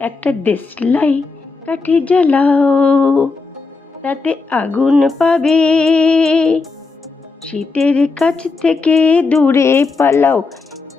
একটা দেশলাই কাঠি জ্বালাও, তাতে আগুন পাবে। শীতের কাছ থেকে দূরে পালাও,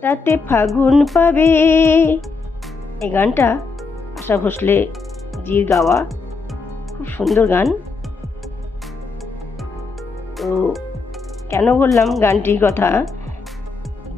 তাতে ফাগুন পাবে। এই গানটা আশা ভোসলে জির গাওয়া, খুব সুন্দর গান। তো কেন বললাম গানটির কথা?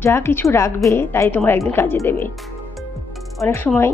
যা কিছু রাখবে তাই তোমার একদিন কাজে দেবে। অনেক সময়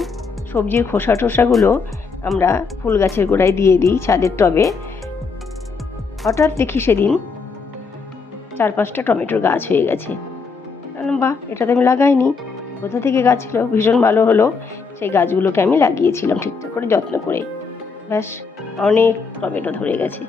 সবজির খোসা টোসাগুলো আমরা ফুল গাছের গোড়ায় দিয়ে দিই ছাদের টবে। হঠাৎ দেখি সেদিন চার পাঁচটা টমেটোর গাছ হয়ে গেছে। বাহ এটা তো আমি লাগাইনি। কোথা থেকে গাছ ছিল? ভীষণ ভালো হলো। সেই গাছগুলোকে আমি লাগিয়েছিলাম ঠিকঠাক করে, যত্ন করে। ব্যাস, অনেক টমেটো ধরে গেছে।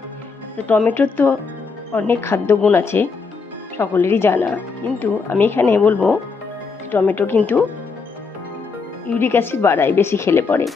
তো টমেটোর তো অনেক খাদ্যগুণ আছে, সকলেরই জানা। কিন্তু আমি এখানে বলব, টমেটো কিন্তু ইউরিক অ্যাসিড বাড়ায়, বেশি খেলে পরে।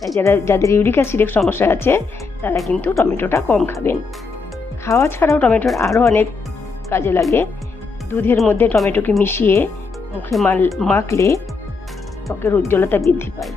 তাই যারা, যাদের ইউরিক অ্যাসিডের সমস্যা আছে, তারা কিন্তু টমেটোটা কম খাবেন। খাওয়া ছাড়াও টমেটোর আরও অনেক কাজে লাগে। দুধের মধ্যে টমেটোকে মিশিয়ে মুখে মাল, মাখলে ত্বকের উজ্জ্বলতা বৃদ্ধি পায়।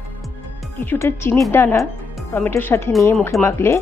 কিছুটা চিনির দানা টমেটোর সাথে নিয়ে মুখে মাখলে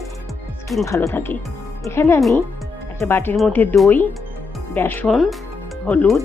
স্কিন ভালো থাকে। এখানে আমি একটা বাটির মধ্যে দই, বেসন, হলুদ,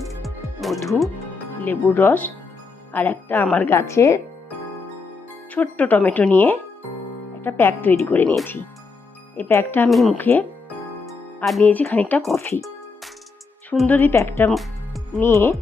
মধু, লেবুর রস আর একটা আমার গাছের ছোট্ট টমেটো নিয়ে একটা প্যাক তৈরি করে নিয়েছি। এই প্যাকটা আমি মুখে আর নিয়েছি খানিকটা কফি। সুন্দর প্যাকটা নিয়ে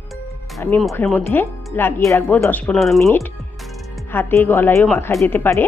আমি মুখের মধ্যে লাগিয়ে রাখব দশ পনেরো মিনিট। হাতে গলায়ও মাখা যেতে পারে।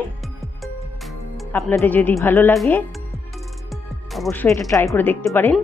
আপনাদের যদি ভালো লাগে অবশ্যই এটা ট্রাই করে দেখতে পারেন।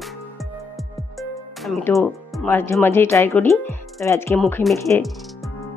আমি তো মাঝে মাঝেই ট্রাই করি, তবে আজকে মুখে মেখে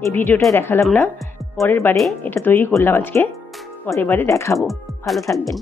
এই ভিডিওটা দেখালাম না। পরের বারে এটা তৈরি করলাম আজকে। পরের বারে দেখাবো। ভালো থাকবেন।